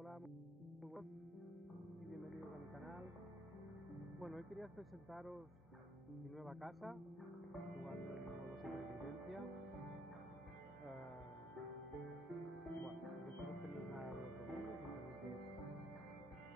Hola, muy y bienvenidos a mi canal. Bueno, hoy quería presentaros mi nueva casa, jugando modo deciros que no es nada de otro mundo,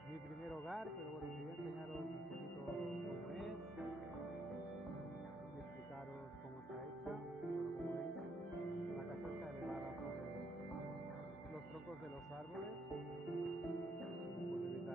mi primer hogar, pero bueno, los árboles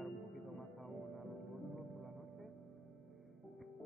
un poquito más aún a los monstruos por la noche.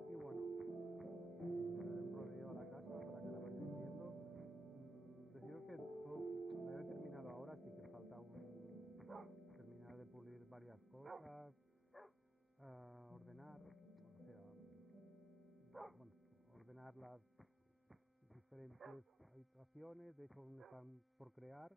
Y bueno, rodeo a la casa para que la vayáis viendo. Deciros que todo lo he terminado ahora, así que falta un, terminar de pulir varias cosas, uh, ordenar, o sea, bueno, ordenar las diferentes habitaciones, de hecho aún están por crear,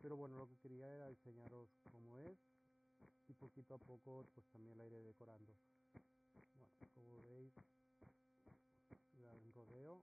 pero bueno, lo que quería era enseñaros cómo es y poquito a poco pues también la iré decorando. Como veis un rodeo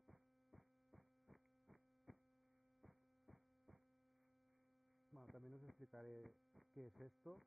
bueno también os explicaré qué es esto.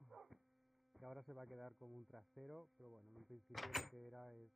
Que ahora se va a quedar como un trasero pero bueno en un principio lo que era es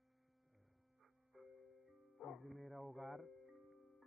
eh, primer hogar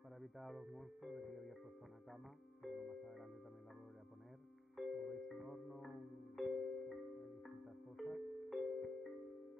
para evitar a los monstruos de aquí había puesto una cama. Bueno, más adelante también la volveré a poner. Como veis un horno un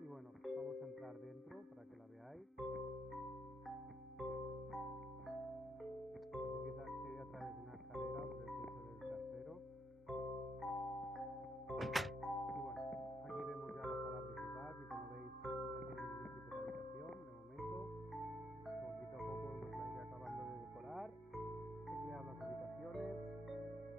y bueno, vamos a entrar dentro para que la veáis.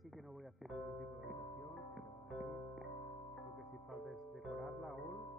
Sí que no voy a hacer ningún tipo de habitación, lo que sí falta es decorarla aún.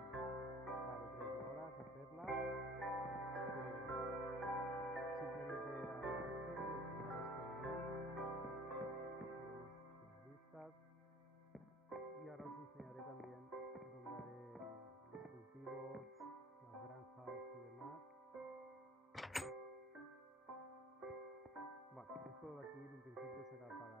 Esto de aquí en principio será para,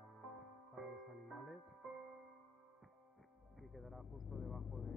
para los animales y quedará justo debajo de,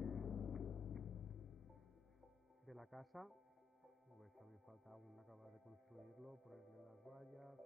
de la casa. Veis también falta aún acabar de construirlo ponerle las vallas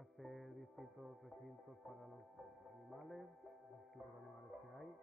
hacer distintos recintos para los animales los distintos animales que hay.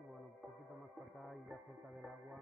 Y bueno un poquito más para acá y ya cerca del agua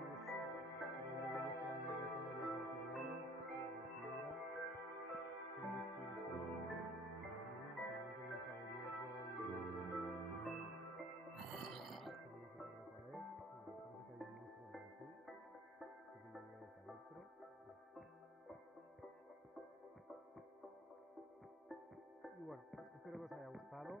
espero que os haya gustado.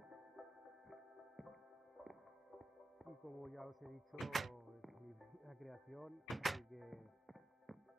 Y como ya os he dicho, es mi primera creación, así que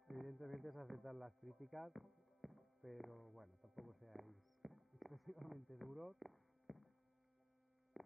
evidentemente se aceptan las críticas, pero bueno, tampoco seáis excesivamente duros.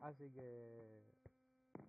Así que,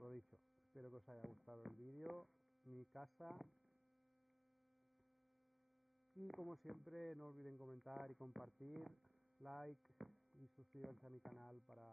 lo dicho, espero que os haya gustado el vídeo, mi casa. Y como siempre, no olviden comentar y compartir, like, y suscríbanse a mi canal para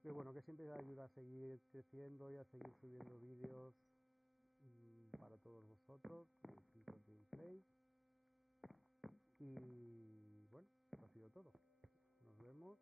que bueno que siempre ayuda a seguir creciendo y a seguir subiendo vídeos mm, para todos vosotros y bueno eso ha sido todo. Nos vemos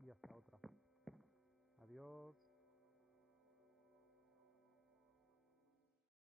y hasta otra. Adiós.